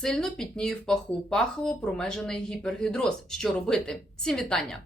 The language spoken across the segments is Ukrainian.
Сильно пітніє в паху, пахово промежений гіпергідроз. Що робити? Всім вітання!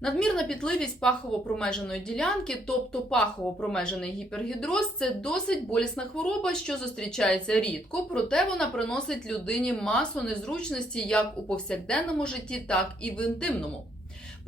Надмірна пітливість пахово-промеженої ділянки, тобто пахово-промежений гіпергідроз, це досить болісна хвороба, що зустрічається рідко, проте вона приносить людині масу незручності як у повсякденному житті, так і в інтимному.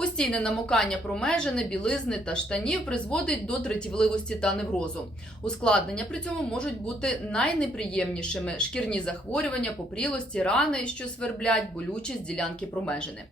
Постійне намокання промежини, білизни та штанів призводить до третівливості та неврозу. Ускладнення при цьому можуть бути найнеприємнішими: шкірні захворювання, попрілості, рани, що сверблять, болючість ділянки промежини.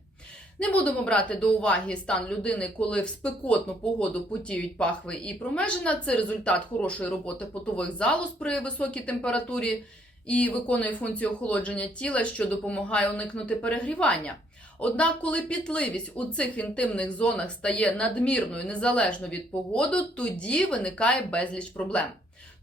Не будемо брати до уваги стан людини, коли в спекотну погоду потіють пахви і промежина. Це результат хорошої роботи потових залоз при високій температурі і виконує функцію охолодження тіла, що допомагає уникнути перегрівання. Однак, коли пітливість у цих інтимних зонах стає надмірною незалежно від погоди, тоді виникає безліч проблем.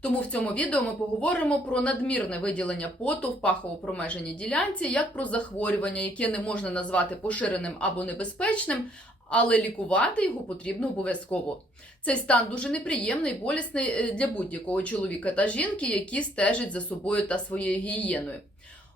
Тому в цьому відео ми поговоримо про надмірне виділення поту в пахово-промеженій ділянці, як про захворювання, яке не можна назвати поширеним або небезпечним, але лікувати його потрібно обов'язково. Цей стан дуже неприємний, болісний е, для будь-якого чоловіка та жінки, які стежать за собою та своєю гігієною.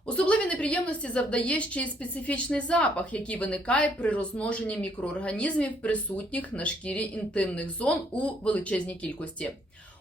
Особливі неприємності завдає ще й специфічний запах, який виникає при розмноженні мікроорганізмів, присутніх на шкірі інтимних зон у величезній кількості.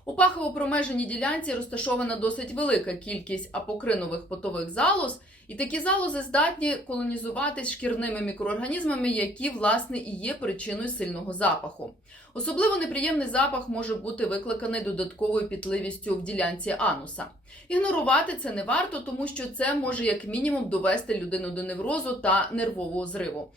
У пахово-промеженій ділянці розташована досить велика кількість апокринових потових залоз, і такі залози здатні колонізуватись шкірними мікроорганізмами, які власне і є причиною сильного запаху. Особливо неприємний запах може бути викликаний додатковою пітливістю в ділянці ануса. Ігнорувати це не варто, тому що це може як мінімум довести людину до неврозу та нервового зриву.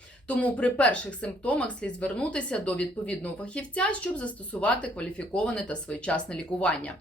Тому при перших симптомах слід звернутися до відповідного фахівця, щоб застосувати кваліфіковане та своєчасне лікування.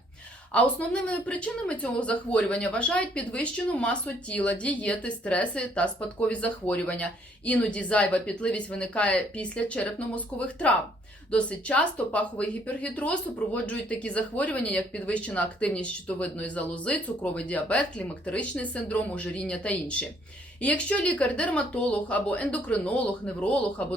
А основними причинами цього захворювання вважають підвищену масу тіла, дієти, стреси та спадкові захворювання. Іноді зайва пітливість виникає після черепно-мозкових травм. Досить часто паховий гіпергідроз супроводжують такі захворювання, як підвищена активність щитовидної залози, цукровий діабет, клімактеричний синдром, ожиріння та інші. І якщо лікар-дерматолог або ендокринолог, невролог або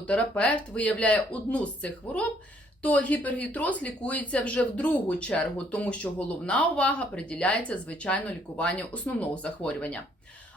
терапевт виявляє одну з цих хвороб, то гіпергідроз лікується вже в другу чергу, тому що головна увага приділяється звичайно лікуванню основного захворювання.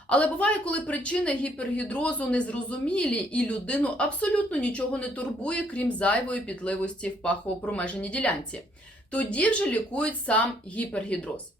Але буває, коли причини гіпергідрозу незрозумілі, і людину абсолютно нічого не турбує, крім зайвої підливості в пахово-промеженій ділянці. Тоді вже лікують сам гіпергідроз.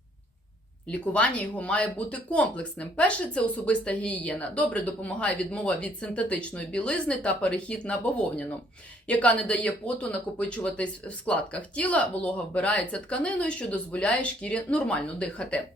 Лікування його має бути комплексним. Перше це особиста гігієна. Добре допомагає відмова від синтетичної білизни та перехід на бавовняну, яка не дає поту накопичуватись в складках тіла, волога вбирається тканиною, що дозволяє шкірі нормально дихати.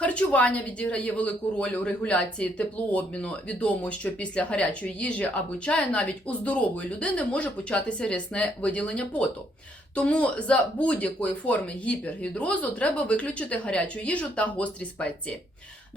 Харчування відіграє велику роль у регуляції теплообміну. Відомо, що після гарячої їжі або чаю навіть у здорової людини може початися рясне виділення поту. Тому за будь-якої форми гіпергідрозу треба виключити гарячу їжу та гострі спеції.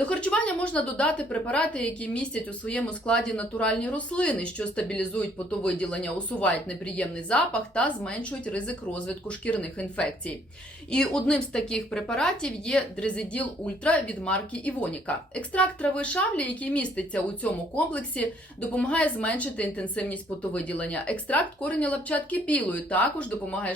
До харчування можна додати препарати, які містять у своєму складі натуральні рослини, що стабілізують потовиділення, усувають неприємний запах та зменшують ризик розвитку шкірних інфекцій. І одним з таких препаратів є дрезиділ ультра від марки Івоніка. Екстракт трави шавлі, який міститься у цьому комплексі, допомагає зменшити інтенсивність потовиділення. Екстракт кореня лапчатки білої також допомагає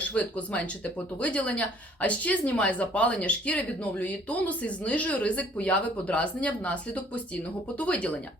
швидко зменшити потовиділення, а ще знімає запалення шкіри, відновлює тонус і знижує ризик появи подразнення внаслідок постійного потовиділення.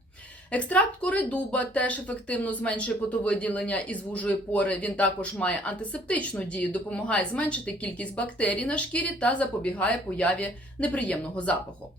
Екстракт кори дуба теж ефективно зменшує потовиділення і звужує пори. Він також має антисептичну дію, допомагає зменшити кількість бактерій на шкірі та запобігає появі неприємного запаху.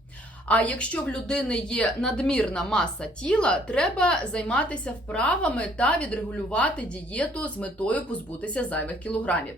А якщо в людини є надмірна маса тіла, треба займатися вправами та відрегулювати дієту з метою позбутися зайвих кілограмів.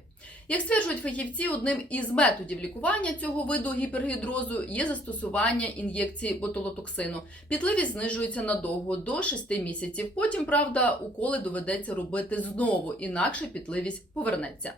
Як стверджують фахівці, одним із методів лікування цього виду гіпергідрозу є застосування ін'єкції ботулотоксину. Пітливість знижується надовго до 6 місяців. Потім, правда, уколи доведеться робити знову, інакше пітливість повернеться.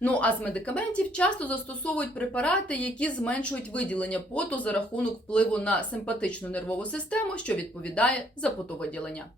Ну а з медикаментів часто застосовують препарати, які зменшують виділення поту за рахунок впливу на симпатичну нервову систему, що відповідає за потовиділення.